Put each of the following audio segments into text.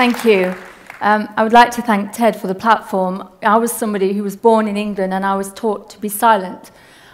Thank you. Um, I would like to thank TED for the platform. I was somebody who was born in England and I was taught to be silent.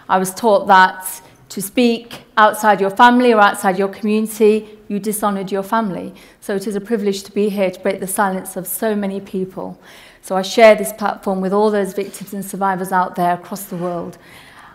I was taught that to speak outside your family or outside your community, you dishonoured your family. So it is a privilege to be here to break the silence of so many people. So I share this platform with all those victims and survivors out there across the world.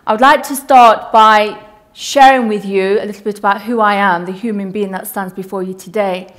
I would like to start by sharing with you a little bit about who I am, the human being that stands before you today.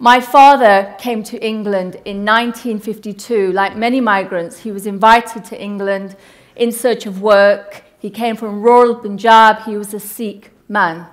My father came to England in 1952. Like many migrants, he was invited to England in search of work. He came from rural Punjab. He was a Sikh man.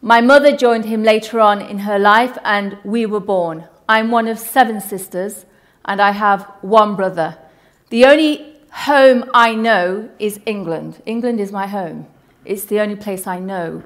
My mother joined him later on in her life, and we were born. I'm one of seven sisters, and I have one brother. The only home I know is England. England is my home. It's the only place I know.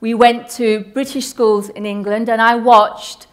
We went to British schools in England, and I watched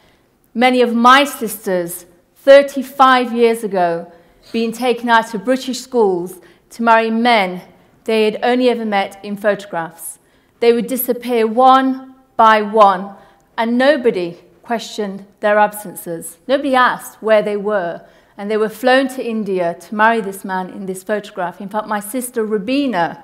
many of my sisters 35 years ago being taken out of British schools to marry men they had only ever met in photographs. They would disappear one by one, and nobody questioned their absences. Nobody asked where they were, and they were flown to India to marry this man in this photograph. In fact, my sister Rubina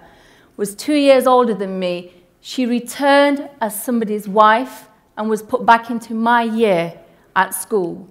was two years older than me. She returned as somebody's wife and was put back into my year at school.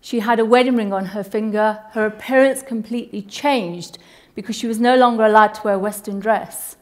She had a wedding ring on her finger. Her appearance completely changed because she was no longer allowed to wear Western dress.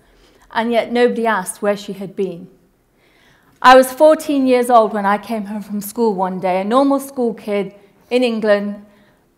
And yet nobody asked where she had been. I was 14 years old when I came home from school one day, a normal school kid in England,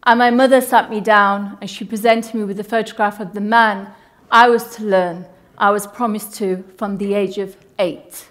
and my mother sat me down and she presented me with a photograph of the man I was to learn, I was promised to from the age of eight.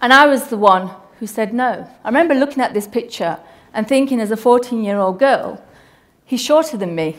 And I was the one who said no. I remember looking at this picture and thinking, as a 14 year old girl, he's shorter than me.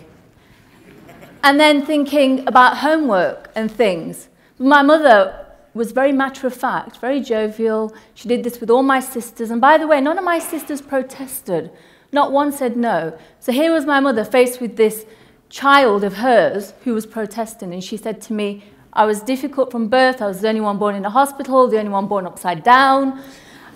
And then thinking about homework and things. My mother was very matter of fact, very jovial. She did this with all my sisters. And by the way, none of my sisters protested. Not one said no. So here was my mother faced with this child of hers who was protesting. And she said to me, I was difficult from birth. I was the only one born in a hospital, the only one born upside down.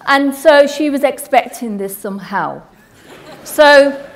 And so she was expecting this somehow. So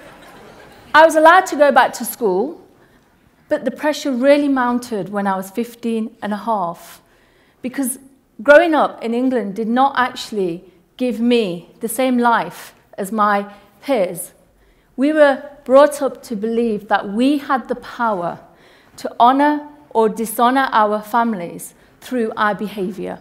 I was allowed to go back to school, but the pressure really mounted when I was 15 and a half. Because growing up in England did not actually give me the same life as my peers. We were brought up to believe that we had the power to honour or dishonour our families through our behaviour.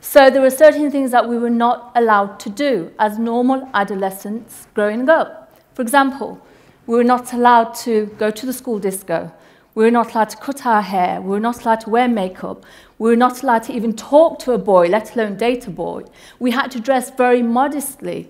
So there were certain things that we were not allowed to do as normal adolescents growing up. For example, we were not allowed to go to the school disco. We were not allowed to cut our hair. We were not allowed to wear makeup. We were not allowed to even talk to a boy, let alone date a boy. We had to dress very modestly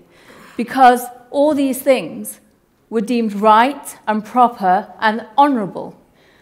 because all these things were deemed right and proper and honourable.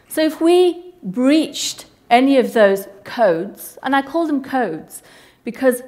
So if we breached any of those codes, and I call them codes because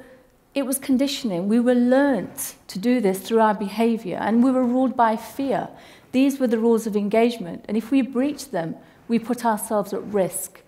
it was conditioning. We were learnt to do this through our behavior, and we were ruled by fear. These were the rules of engagement, and if we breached them, we put ourselves at risk.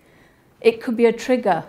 It could be a trigger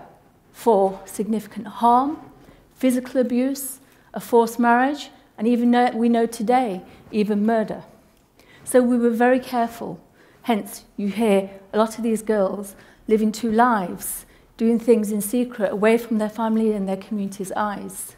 for significant harm, physical abuse, a forced marriage, and even we know today, even murder. So we were very careful. Hence, you hear a lot of these girls living two lives, doing things in secret, away from their family and their community's eyes.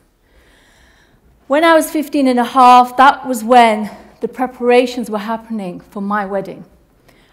When I was 15 and a half, that was when the preparations were happening for my wedding.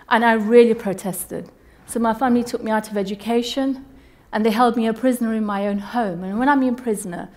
And I really protested. So my family took me out of education and they held me a prisoner in my own home. And when I mean prisoner,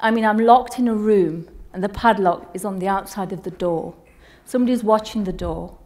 I mean I'm locked in a room and the padlock is on the outside of the door. Somebody's watching the door.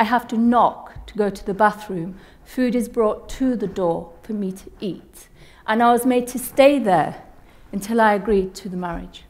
I have to knock to go to the bathroom food is brought to the door for me to eat. And I was made to stay there until I agreed to the marriage.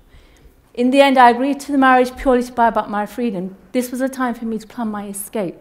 In the end, I agreed to the marriage purely to buy back my freedom. This was a time for me to plan my escape.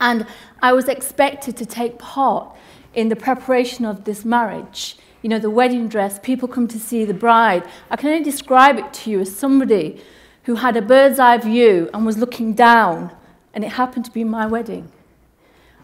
And I was expected to take part in the preparation of this marriage. You know, the wedding dress, people come to see the bride. I can only describe it to you as somebody who had a bird's eye view and was looking down, and it happened to be my wedding.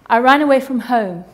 I ran away from home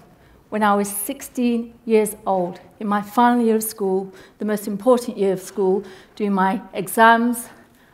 when I was 16 years old, in my final year of school, the most important year of school, doing my exams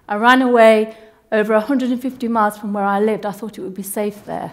I ran away over 150 miles from where I lived. I thought it would be safe there.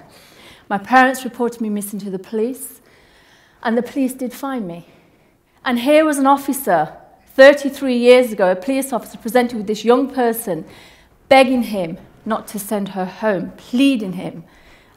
My parents reported me missing to the police, and the police did find me. And here was an officer, 33 years ago, a police officer presented with this young person, begging him not to send her home, pleading him.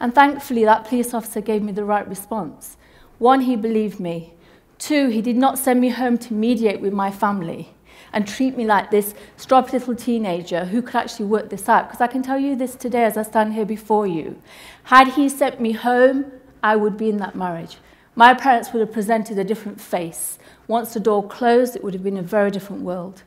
And thankfully, that police officer gave me the right response. One, he believed me. Two, he did not send me home to mediate with my family and treat me like this stroppy little teenager who could actually work this out. Because I can tell you this today as I stand here before you. Had he sent me home, I would be in that marriage. My parents would have presented a different face. Once the door closed, it would have been a very different world.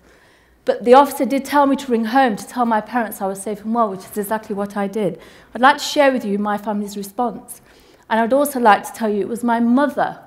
But the officer did tell me to ring home to tell my parents I was safe and well, which is exactly what I did. I'd like to share with you my family's response. And I'd also like to tell you it was my mother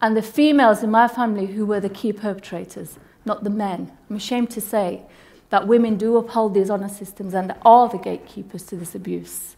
and the females in my family who were the key perpetrators, not the men. I'm ashamed to say that women do uphold these honour systems and are the gatekeepers to this abuse.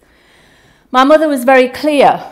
My mother was very clear.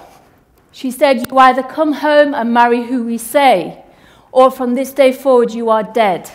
She said, You either come home and marry who we say, or from this day forward, you are dead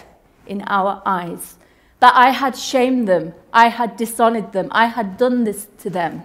in our eyes. That I had shamed them, I had dishonored them, I had done this to them.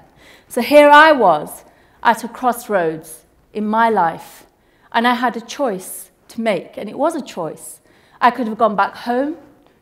So here I was at a crossroads in my life, and I had a choice to make, and it was a choice. I could have gone back home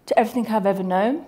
to everything I've ever known,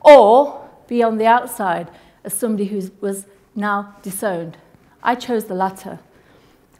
or be on the outside as somebody who was now disowned. I chose the latter.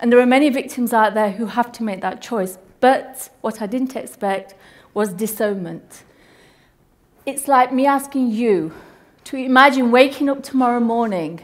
And there are many victims out there who have to make that choice. But what I didn't expect was disownment. It's like me asking you to imagine waking up tomorrow morning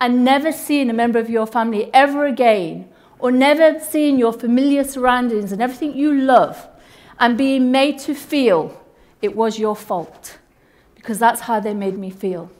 and never seeing a member of your family ever again, or never seeing your familiar surroundings and everything you love, and being made to feel it was your fault, because that's how they made me feel.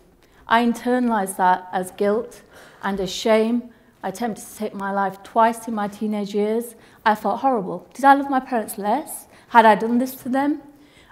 I internalized that as guilt and as shame. I attempted to take my life twice in my teenage years. I felt horrible. Did I love my parents less? Had I done this to them?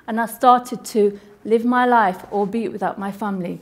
And I started to live my life, albeit without my family.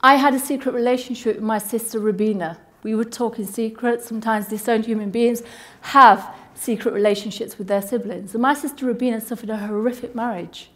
I had a secret relationship with my sister Rubina. We would talk in secret. Sometimes disowned human beings have secret relationships with their siblings. And my sister Rubina suffered a horrific marriage.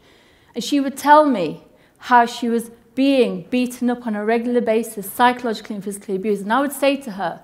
And she would tell me how she was being beaten up on a regular basis, psychologically and physically abused. And I would say to her,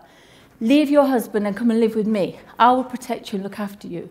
Leave your husband and come and live with me. I will protect you and look after you.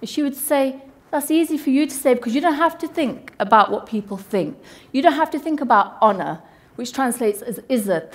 And she would say, That's easy for you to say because you don't have to think about what people think. You don't have to think about honor, which translates as izzat,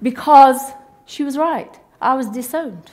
because she was right. I was disowned.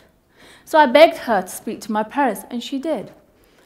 So I begged her to speak to my parents, and she did.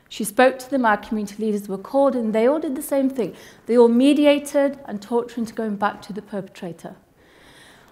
She spoke to them, our community leaders were called, and they all did the same thing. They all mediated and talked her into going back to the perpetrator.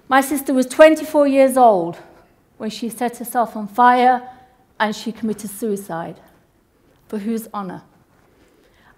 My sister was 24 years old when she set herself on fire and she committed suicide for whose honour?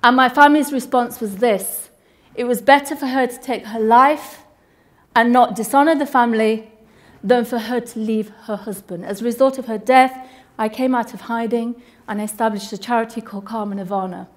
And my family's response was this it was better for her to take her life and not dishonour the family than for her to leave her husband. As a result of her death, I came out of hiding and established a charity called Karma Nirvana.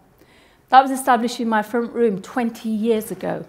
That was established in my front room 20 years ago.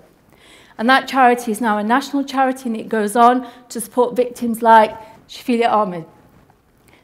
And that charity is now a national charity and it goes on to support victims like Shafilea Ahmed.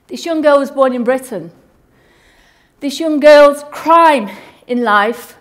This young girl was born in Britain this young girl's crime in life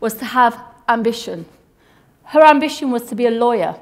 was to have ambition. Her ambition was to be a lawyer.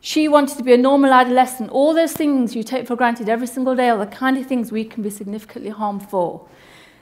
She wanted to be a normal adolescent. All those things you take for granted every single day are the kind of things we can be significantly harmed for.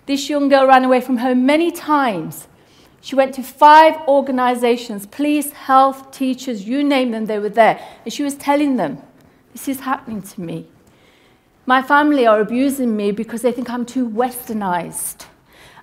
This young girl ran away from home many times. She went to five organizations, police, health, teachers, you name them, they were there. And she was telling them, this is happening to me. My family are abusing me because they think I'm too westernized.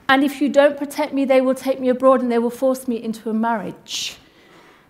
And if you don't protect me, they will take me abroad and they will force me into a marriage.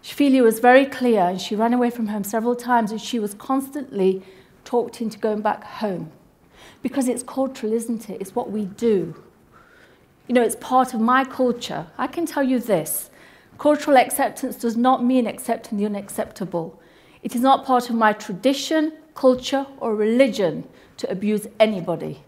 Shafilea was very clear and she ran away from home several times and she was constantly talked into going back home. Because it's cultural, isn't it? It's what we do. You know, it's part of my culture. I can tell you this cultural acceptance does not mean accepting the unacceptable. It is not part of my tradition, culture, or religion to abuse anybody.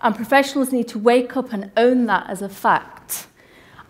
And professionals need to wake up and own that as a fact.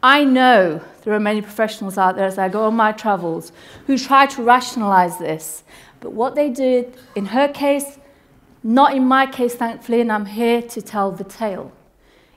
I know there are many professionals out there as I go on my travels who try to rationalize this. But what they did in her case, not in my case, thankfully, and I'm here to tell the tale,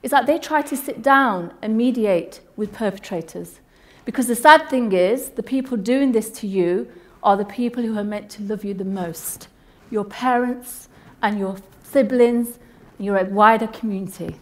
is that they try to sit down and mediate with perpetrators. Because the sad thing is, the people doing this to you are the people who are meant to love you the most your parents and your siblings, and your wider community.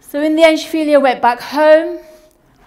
So in the end, Shafilea went back home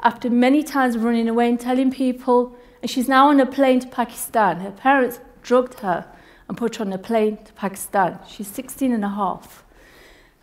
after many times running away and telling people, and she's now on a plane to Pakistan. Her parents drugged her and put her on a plane to Pakistan. She's 16 and a half.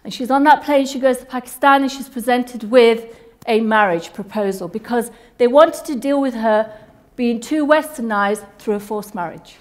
And she's on that plane, she goes to Pakistan and she's presented with a marriage proposal because they wanted to deal with her being too westernized through a forced marriage.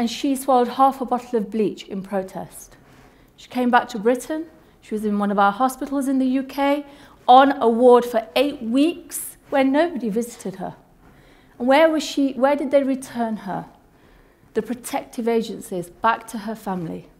And she swallowed half a bottle of bleach in protest. She came back to Britain. She was in one of our hospitals in the UK on a ward for eight weeks where nobody visited her. And where was she? Where did they return her? The protective agencies back to her family.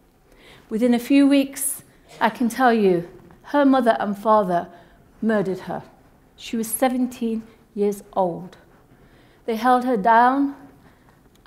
Within a few weeks, I can tell you, her mother and father murdered her. She was 17 years old. They held her down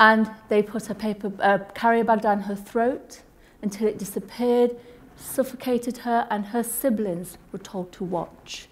and they put a paper uh, carrier bag down her throat until it disappeared, suffocated her, and her siblings were told to watch.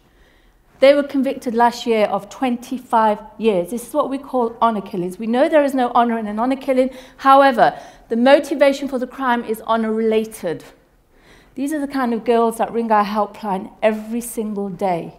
They were convicted last year of 25 years. This is what we call honour killings. We know there is no honour in an honour killing. However, the motivation for the crime is honour related. These are the kind of girls that ring our helpline every single day.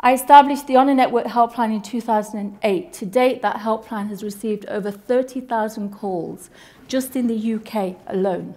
I established the Honour Network helpline in 2008. To date, that helpline has received over 30,000 calls just in the UK alone.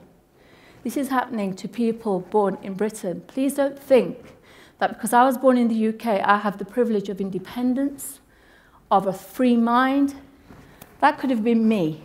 This is happening to people born in Britain. Please don't think that because I was born in the UK, I have the privilege of independence, of a free mind. That could have been me.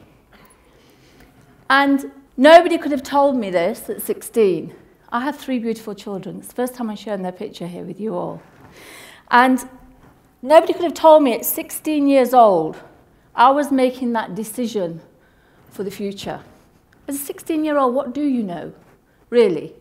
And nobody could have told me this at 16. I have three beautiful children. It's the first time I'm sharing their picture here with you all. And nobody could have told me at 16 years old I was making that decision for the future. As a 16 year old, what do you know, really?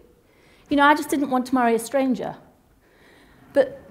You know, I just didn't want to marry a stranger. But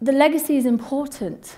the legacy is important,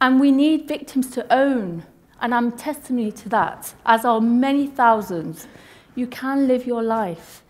and we need victims to own, and I'm testimony to that, as are many thousands. You can live your life,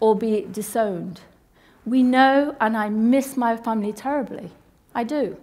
or be disowned. We know, and I miss my family terribly. I do.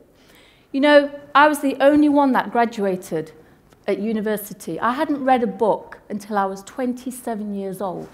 You know, I was the only one that graduated at university. I hadn't read a book until I was 27 years old.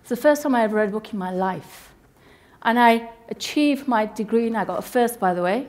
It's the first time I ever read a book in my life. And I achieved my degree, and I got a first, by the way.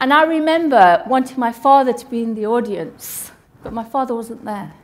And I remember wanting my father to be in the audience, but my father wasn't there.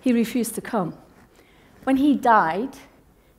He refused to come. When he died,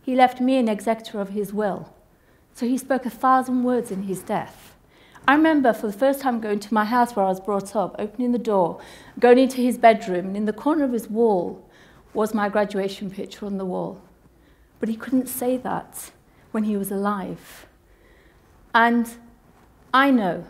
he left me an executor of his will. So he spoke a thousand words in his death. I remember for the first time going to my house where I was brought up, opening the door, going into his bedroom, and in the corner of his wall was my graduation picture on the wall. But he couldn't say that when he was alive. And I know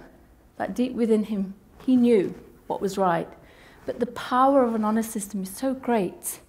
that deep within him, he knew what was right. But the power of an honor system is so great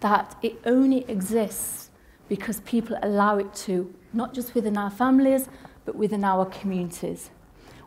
that it only exists because people allow it to, not just within our families, but within our communities.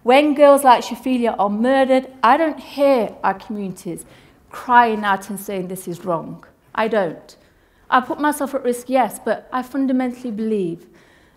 When girls like Shafilea are murdered, I don't hear our communities crying out and saying this is wrong. I don't. I put myself at risk, yes, but I fundamentally believe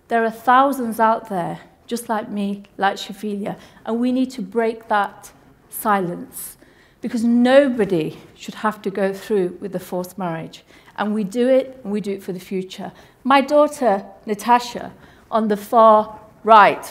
there are thousands out there, just like me, like Shafilea, and we need to break that silence because nobody should have to go through with a forced marriage. And we do it, and we do it for the future. My daughter, Natasha, on the far right,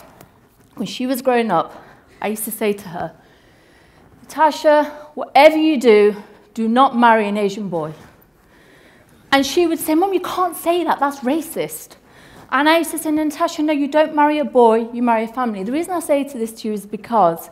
when she was growing up, I used to say to her, Natasha, whatever you do, do not marry an Asian boy. And she would say, Mom, you can't say that, that's racist. And I used to say, Natasha, no, you don't marry a boy, you marry a family. The reason I say to this to you is because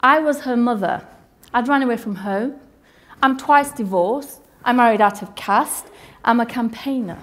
I was her mother. I'd run away from home. I'm twice divorced. I'm married out of caste. I'm a campaigner.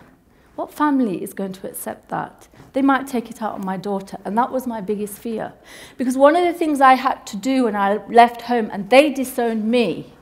What family is going to accept that? They might take it out on my daughter. And that was my biggest fear. Because one of the things I had to do when I left home and they disowned me,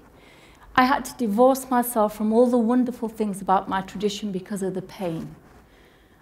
I had to divorce myself from all the wonderful things about my tradition because of the pain.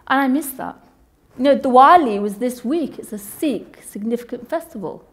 And I miss that. You know, Diwali was this week. It's a Sikh significant festival.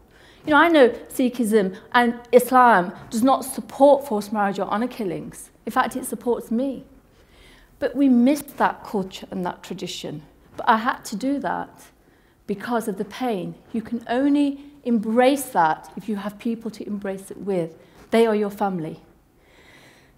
You know, I know Sikhism and Islam does not support forced marriage or honor killings. In fact, it supports me. But we missed that culture and that tradition. But I had to do that because of the pain. You can only Embrace that if you have people to embrace it with. They are your family.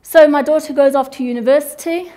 So my daughter goes off to university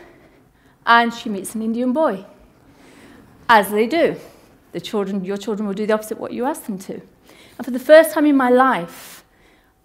and she meets an Indian boy, as they do. The children, your children will do the opposite of what you ask them to. And for the first time in my life,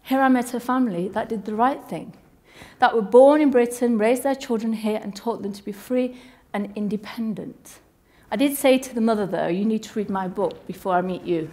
here I met a family that did the right thing, that were born in Britain, raised their children here, and taught them to be free and independent. I did say to the mother, though, you need to read my book before I meet you,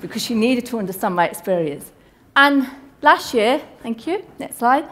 because she needed to understand my experience. And last year, thank you, next slide,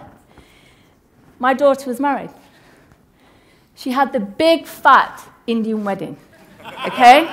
my daughter was married. She had the big, fat Indian wedding, okay?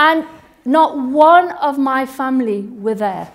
and not one of my family were there.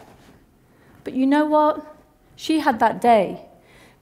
But you know what? She had that day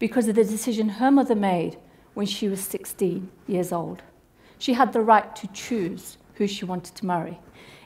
because of the decision her mother made when she was 16 years old. She had the right to choose who she wanted to marry.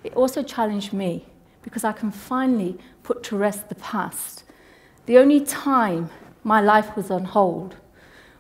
It also challenged me because I can finally put to rest the past. The only time my life was on hold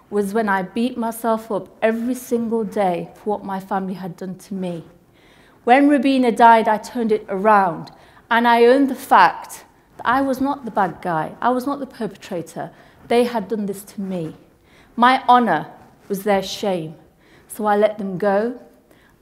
was when I beat myself up every single day for what my family had done to me. When Rubina died, I turned it around and I owned the fact that I was not the bad guy. I was not the perpetrator. They had done this to me. My honor was their shame. So I let them go.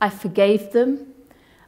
I forgave them.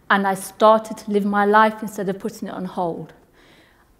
And I started to live my life instead of putting it on hold.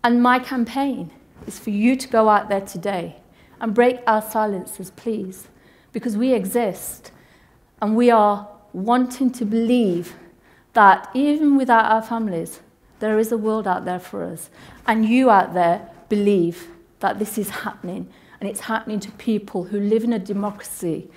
And my campaign is for you to go out there today and break our silences, please, because we exist and we are wanting to believe that even without our families, there is a world out there for us. And you out there believe that this is happening and it's happening to people who live in a democracy.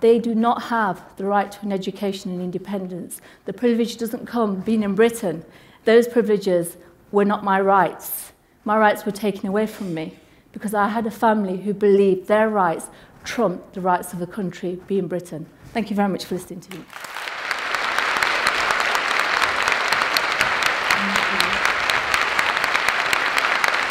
They do not have the right to an education and independence. The privilege doesn't come being in Britain. Those privileges were not my rights. My rights were taken away from me because I had a family who believed their rights trumped the rights of the country, being Britain. Thank you very much for listening to me.